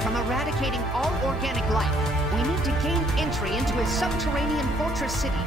from eradicating all organic life, we need to gain entry into his subterranean fortress city.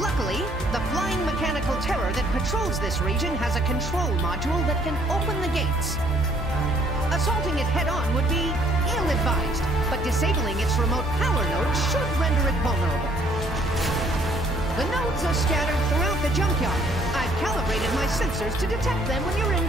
Luckily, the flying mechanical terror that patrols this region has a control module that can open the gates. Assaulting it head-on would be ill-advised, but disabling its remote power nodes should render it vulnerable. The nodes are scattered throughout the junkyard. I've calibrated my sensors to detect them when you're in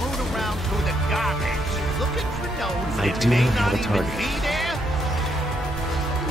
root around through the garbage, looking for nodes I that do may not have a even target. be there.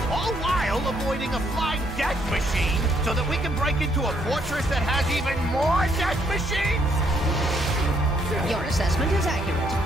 All while avoiding a flying death machine so that we can break into a fortress that has even more death machines? Your assessment is accurate.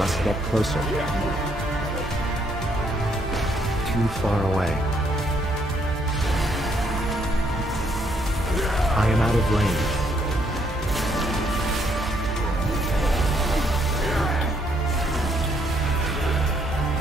Must get closer. Too far away. I am out of range.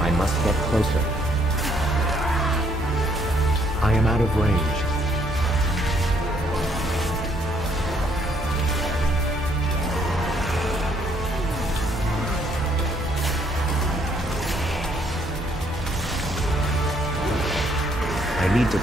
I must get closer. I am out of range.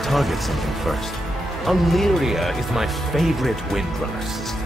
Target something first. Alleria is my favorite Windrunner system.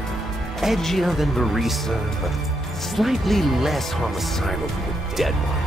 Edgier than Vereesa, but slightly less homicidal than the dead one.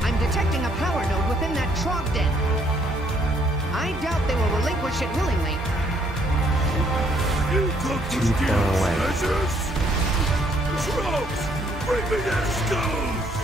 I'm detecting a power node within that Trogg den. I doubt they will relinquish it willingly. You took the Too far skills away. measures? Troops, bring me their skulls!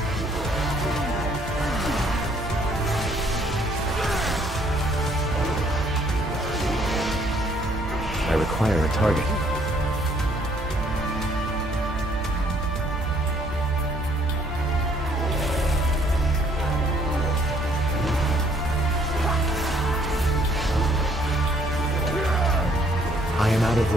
I require a target.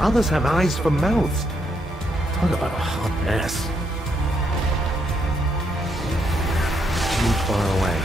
Others have eyes for mouths. Talk about a hot mess. Too far away.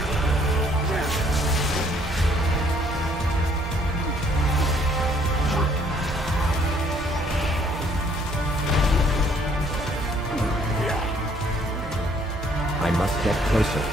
I must get closer.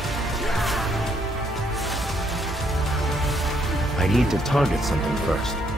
I need to target something first.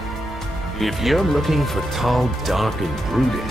If you're looking for tall, dark, and brooding,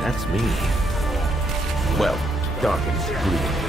that's me. Well, dark and brooding,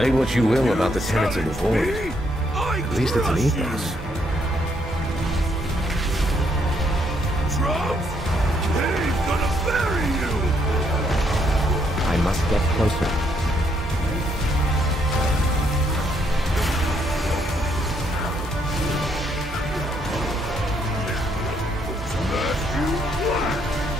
Say what you will about the tenets of the Void. At least it's an ethos.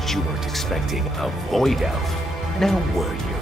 Bet you weren't expecting a void elf. Now were you?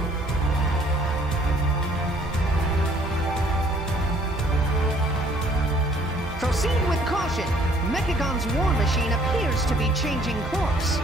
Proceed with caution. Mechagon's war machine appears to be changing course.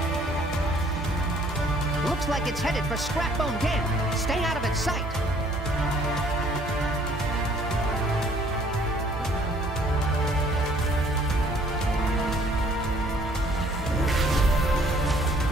Looks like it's headed for Scrapbone Dam. Stay out of its sight.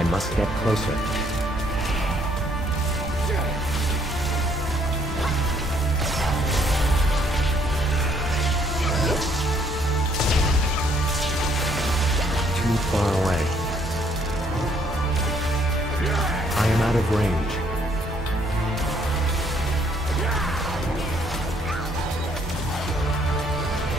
I must get closer.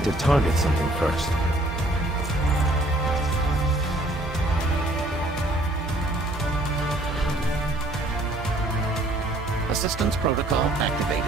Need to target something first. Assistance protocol activated.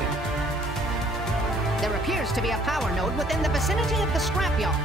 There appears to be a power node within the vicinity of the scrapyard.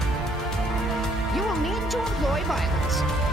You will need to employ violence.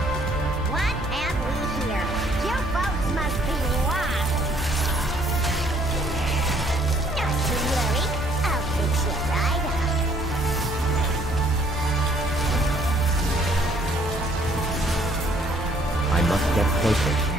Closer.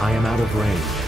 I am out of range.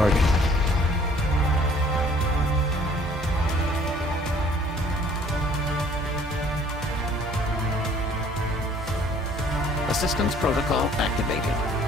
Target. Assistance protocol activated.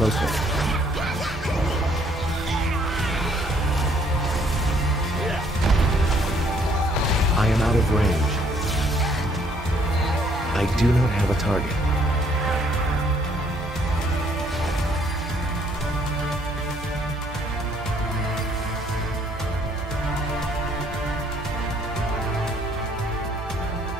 Must get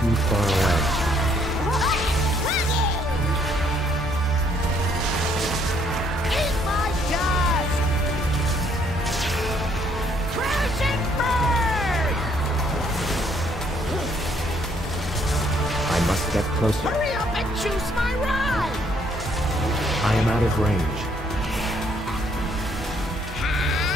Too far away.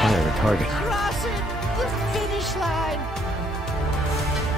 Require a target. Crossing the finish line!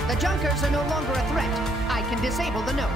The Junkers are no longer a threat. I can disable the node.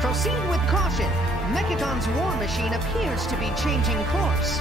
Proceed with caution. Mechagon's war machine appears to be changing course.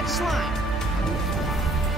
That slime.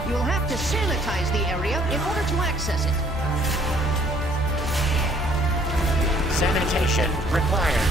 You'll have to sanitize the area in order to access it. Sanitation required.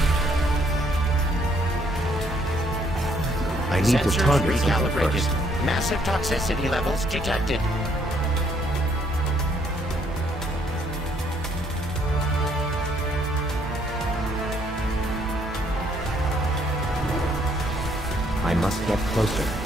I need to Sensors target something recalibrated. first. Massive toxicity levels detected. I must get closer.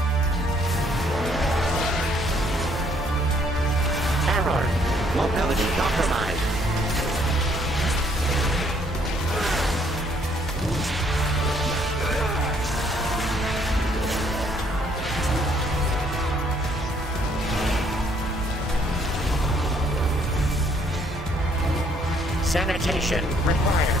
Sanitation required.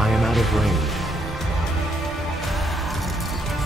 I am out of range.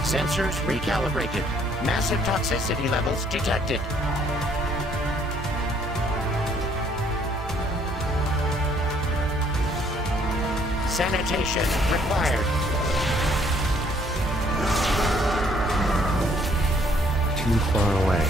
Sensors recalibrated. Massive toxicity levels detected. Sanitation required. Too far away.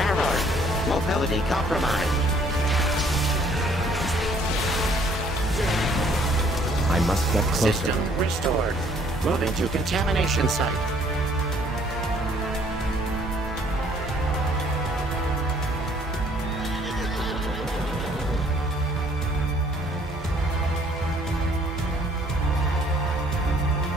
Error. Mobility compromised. I must get closer. System restored. Moving to contamination site.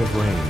Of range.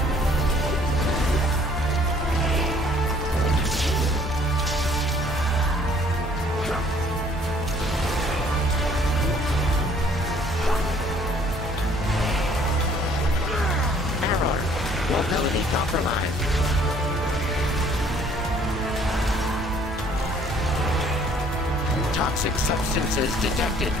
Detected.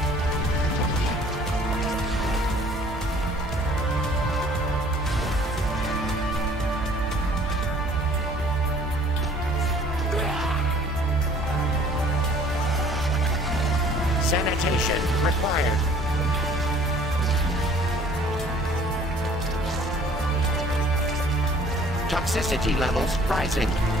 Toxicity levels rising.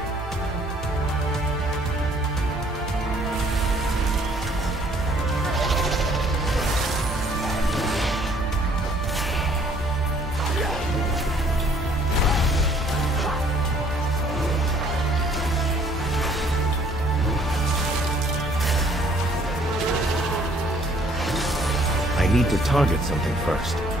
Target something first.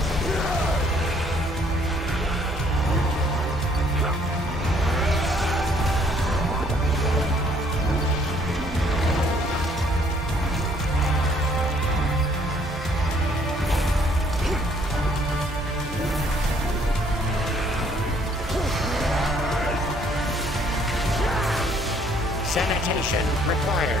Sanitation required.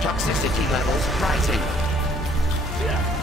Toxicity levels rising.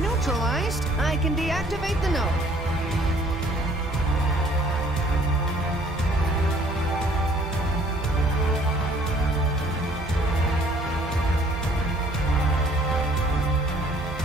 Neutralized, I can deactivate the node.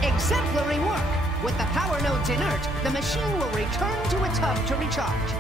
Exemplary work! With the power nodes inert, the machine will return to its hub to recharge.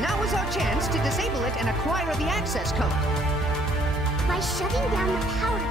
Now is our chance to disable it and acquire the access code. By shutting down the power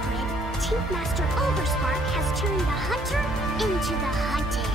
grid, Tinkmaster Overspark has turned the hunter into the hunted.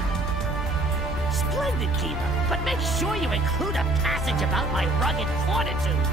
Splendid, Kiva, but make sure you include a passage about my rugged fortitude.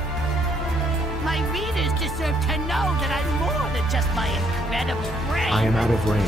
My readers deserve to know that I'm more than just my incredible brain. I am out of range.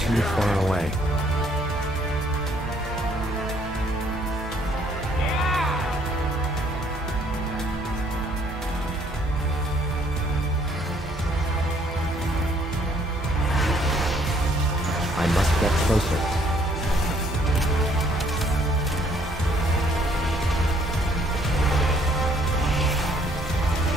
Too far away.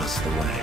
Us the way.